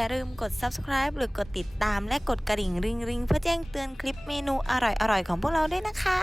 อย่าลืมกด subscribe หรือกดติดตามและกดกระดิ่งริงริงๆเพื่อแจ้งเตือนคลิปเมนูอร่อยๆของพวกเราด้วยนะคะ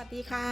วัสดีค่ะ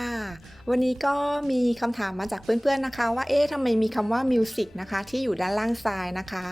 วันนี้ก็มีคำถามมาจากเพื่อนๆนะคะ ว่าเอ๊ะทำไมมีคำว่ามิวสิกนะคะที่อยู่ด้านล่างซ้ายนะคะ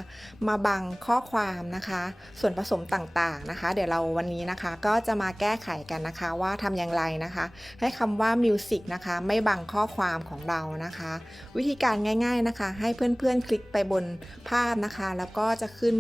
มาบังข้อความนะคะ ส่วนผสมต่างๆนะคะ เดี๋ยวเราวันนี้นะคะก็จะมาแก้ไขกันนะคะว่าทำอย่างไรนะคะ ให้คำว่ามิวสิกนะคะไม่บังข้อความของเรานะคะ วิธีการง่าย ๆนะคะ ให้เพื่อนๆคลิกไปบนภาพนะคะ แล้วก็จะขึ้น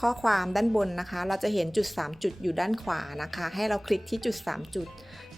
ข้อความด้านบนนะคะ เราจะเห็นจุด 3 จุดอยู่ด้านขวานะคะ ให้เราคลิกที่จุด 3 จุด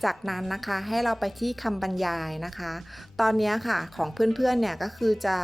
จากนั้นนะคะให้เราไปที่คำบรรยายนะคะ ตอนนี้ค่ะของเพื่อนๆเนี่ยก็คือจะ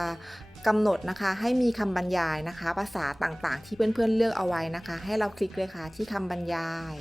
กำหนดนะคะให้มีคำบรรยายนะคะ ภาษาต่างๆ ที่เพื่อนๆเลือกเอาไว้นะคะ ให้เราคลิกเลยค่ะที่คำบรรยาย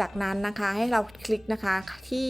จากนั้นนะคะให้เราคลิกนะคะที่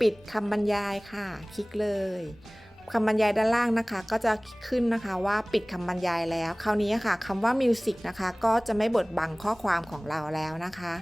ปิดคำบรรยายค่ะ คลิกเลย คำบรรยายด้านล่างนะคะ ก็จะขึ้นนะคะว่าปิดคำบรรยายแล้ว คราวนี้ค่ะคำว่า music นะคะก็จะไม่บดบังข้อความของเราแล้วนะคะ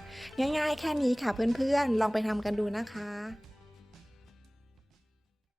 ง่ายๆ แค่นี้ค่ะเพื่อนๆ ลองไปทำกันดูนะคะ